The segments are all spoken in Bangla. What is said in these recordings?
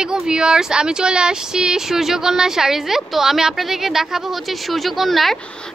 আলাইকুম ভিউয়ার্স আমি চলে আসছি সূর্যকন্যা শাড়িজে। তো আমি আপনাদেরকে দেখাবো হচ্ছে সূর্যকন্যার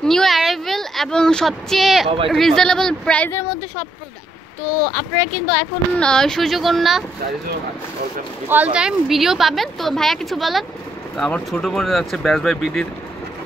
নিউ অ্যারাইভেল এবং সবচেয়ে রিজনেবল প্রাইসের মধ্যে সব প্রোডাক্ট তো আপনারা কিন্তু এখন সূর্যকন্যা অল টাইম ভিডিও পাবেন। তো ভাইয়া কিছু বলেন। আমার ছোট বোন যাচ্ছে ব্যাস ভাই বিডির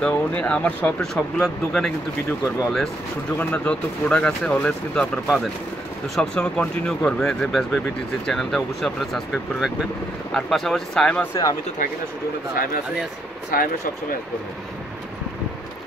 তো উনি আমার শপের সবগুলো দোকানে কিন্তু ভিডিও করবে অলওয়েজ সূর্যকন্যা যত প্রোডাক্ট আছে অলওয়েজ কিন্তু আপনারা পাবেন। তো সবসময় কন্টিনিউ করবে যে ব্যাস ভাই বিডির যে চ্যানেলটা অবশ্যই আপনারা সাবস্ক্রাইব করে রাখবেন। আর পাশাপাশি সাইম আছে আমি তো থাকি না সূর্যকন্যা সাইম আছে। সাইমে সবসময় হেল্প করবে।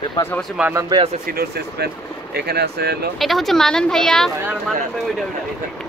এর পাশাপাশি মান্নান ভাই আছে সিনিয়র সেলসম্যান এখানে আছে হলো এটা হচ্ছে মানান ভাইয়া।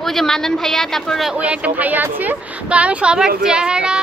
ওই যে মানান ভাইয়া তারপরে ওই একটা ভাইয়া আছে। তো আমি সবার চেহারা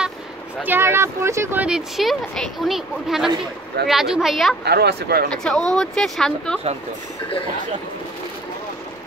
চেহারা পরিচয় করে দিচ্ছি। এই উনি ওই ভাইয়ার নাম কি? রাজু ভাইয়া। আরও আছে আচ্ছা ও হচ্ছে শান্ত। শান্ত এটা হলো পনেরোশো টাকার first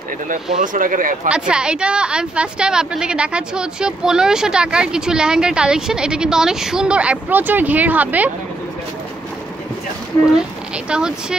আচ্ছা এটা আমি ফার্স্ট টাইম আপনাদেরকে দেখাচ্ছি হচ্ছে পনেরোশো টাকার কিছু লেহেঙ্গার কালেকশন এটা কিন্তু অনেক সুন্দর আর প্রচুর ঘের হবে। এটা হচ্ছে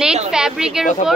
নেট ফ্যাব্রিকের উপর।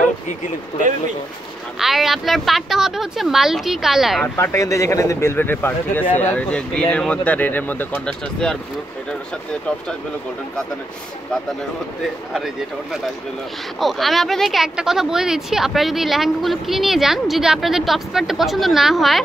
গুলো। আর আপনার পাটটা হবে হচ্ছে মাল্টি কালার। আর পার্টটা কিন্তু যেখানে ভেলভেটের পার্ট ঠিক আছে? আর এই যে গ্রিনের মধ্যে আর রেডের মধ্যে কন্ট্রাস্ট আছে আর ব্লু এটার সাথে টপটা আসবে হলো গোল্ডেন কাতানের কাতানের মধ্যে আর এই যেটা ওটা আসবে হলো ও আমি আপনাদেরকে একটা কথা বলে দিচ্ছি আপনারা যদি এই লেহেঙ্গাগুলো কিনে নিয়ে যান যদি আপনাদের টপস পার্টটা পছন্দ না হয়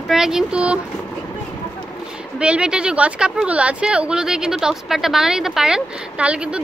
আপনারা কিন্তু বেলভেটের যে গজ কাপড়গুলো আছে ওগুলো দিয়ে কিন্তু টপস পার্টটা বানিয়ে নিতে পারেন তাহলে কিন্তু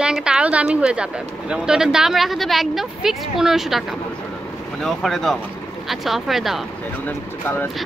লেহেঙ্গাটা আরও দামি হয়ে যাবে। তো এটার দাম রাখা যাবে একদম ফিক্সড পনেরোশো টাকা। মানে অফারে দাও আমাদের আচ্ছা অফারে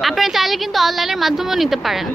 আপনারা চাইলে কিন্তু অনলাইনের মাধ্যমেও নিতে পারেন।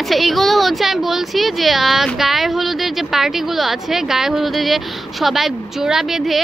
আচ্ছা এইগুলো হচ্ছে আমি বলছি যে গায়ের হলুদের যে পার্টিগুলো আছে গায়ের হলুদে যে সবাই জোড়া বেঁধে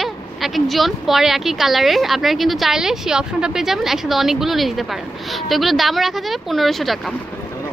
এক একজন পরে একই কালারের আপনারা কিন্তু চাইলে সেই অপশনটা পেয়ে যাবেন একসাথে অনেকগুলো নিয়ে নিতে পারেন। তো এগুলোর দামও রাখা যাবে পনেরোশো টাকা।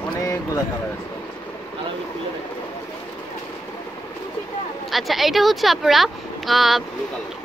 অনেকগুলো কালার আছে। আচ্ছা এটা হচ্ছে আপনারা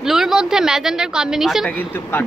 ব্লুর মধ্যে ম্যাজেন্ডার কম্বিনেশন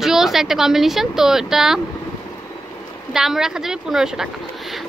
জোস একটা কম্বিনেশন তো এটা দাম রাখা যাবে পনেরোশো টাকা।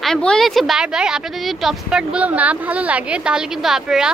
আমি বলে দিচ্ছি বারবার আপনাদের যদি টপ স্পার্টগুলো না ভালো লাগে তাহলে কিন্তু আপনারা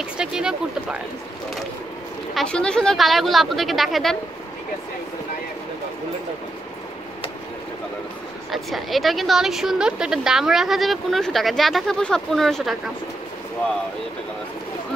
এক্সট্রা কিনে করতে পারেন। আর সুন্দর সুন্দর কালারগুলো আপনাদেরকে দেখায় দেন। আচ্ছা এটা কিন্তু অনেক সুন্দর তো এটা দাম রাখা যাবে পনেরোশো টাকা। যা দেখাবো সব পনেরোশো টাকা।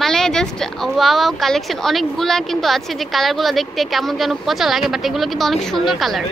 মানে জাস্ট ওয়াও ওয়াও কালেকশন অনেকগুলা কিন্তু আছে যে কালারগুলো দেখতে কেমন যেন পচা লাগে বাট এগুলো কিন্তু অনেক সুন্দর কালার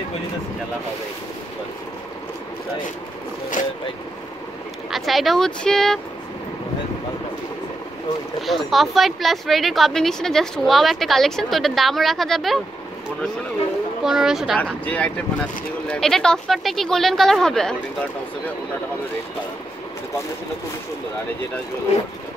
আচ্ছা এটা হচ্ছে অফ হোয়াইট প্লাস রেডের কম্বিনেশনে জাস্ট ওয়াও একটা কালেকশন তো এটার দামও রাখা যাবে পনেরোশো টাকা। এটা টপ স্পারটা কি গোল্ডেন কালার হবে? কম্বিনেশনটা খুবই সুন্দর আর এই যেটা বডিটা।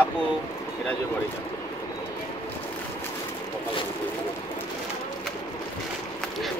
আপু এটা বডিটা।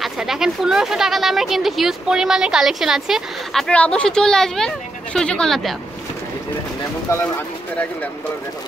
আচ্ছা দেখেন পনেরোশো টাকা দামের কিন্তু হিউজ পরিমাণের কালেকশন আছে। আপনারা অবশ্যই চলে আসবেন সূর্যকন্যাতে। লেমন কালার আমি এর আগে লেমন কালার দেখা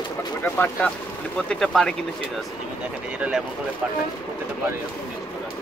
পাটটা মানে প্রত্যেকটা পাড়ে কিন্তু শেড আছে। যেমন দেখেন লেমন কালার পাটটা প্রত্যেকটা পাড়ে এরকম শেড করা আছে।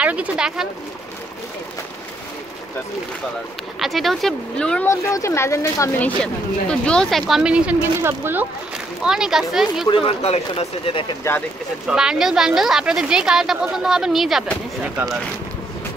আরও কিছু দেখান। আচ্ছা এটা হচ্ছে ব্লুর মধ্যে হচ্ছে ম্যাজেন্ডার কম্বিনেশন তো জোস এক কম্বিনেশন কিন্তু সবগুলো অনেক আছে পরিমাণ কালেকশন আছে যে দেখেন যা দেখতেছেন সব। বান্ডেল বান্ডেল আপনাদের যে কালারটা পছন্দ হবে নিয়ে যাবেন। কালার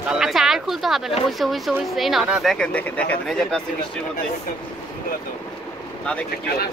কালার আচ্ছা আর খুলতে হবে না। হইছে হইছে হইছে এই না না দেখেন দেখেন দেখেন এই যেটা আছে মিষ্টির মধ্যে। না দেখলে কি হবে?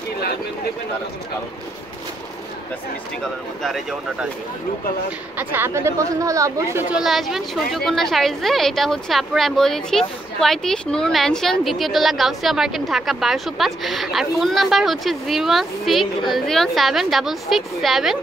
এটা মিষ্টি কালারের মধ্যে আর এই যে অন্যটা আসবে ব্লু কালার আচ্ছা আপনাদের পছন্দ হলে অবশ্যই চলে আসবেন সূর্যকন্যা শাড়িজে এটা হচ্ছে আপনারা আমি বলে দিচ্ছি পঁয়ত্রিশ নূর ম্যানশন দ্বিতীয় তলা গাউসিয়া মার্কেট ঢাকা বারোশো পাঁচ। আর ফোন নাম্বার হচ্ছে zero one six zero seven double six seven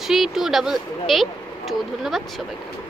three two double eight two ধন্যবাদ সবাইকে।